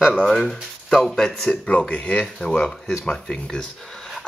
Hello, Dull Bedsit blogger here. Oh, well, here's my fingers.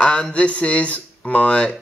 And this is my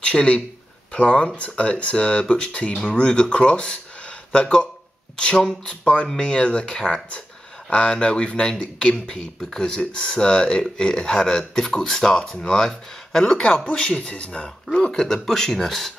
chili plant. Uh, it's a Butch T Moruga cross that got chomped by Mia the cat. And uh, we've named it Gimpy because it's uh, it, it had a difficult start in life. And look how bushy it is now. Look at the bushiness.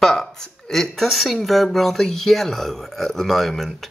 But it does seem very rather yellow at the moment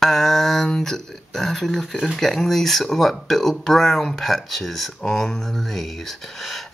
and have a look at getting these sort of like little brown patches on the leaves.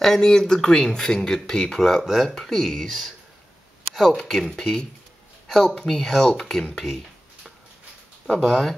Any of the green fingered people out there, please help Gimpy. Help me help Gimpy. Bye bye.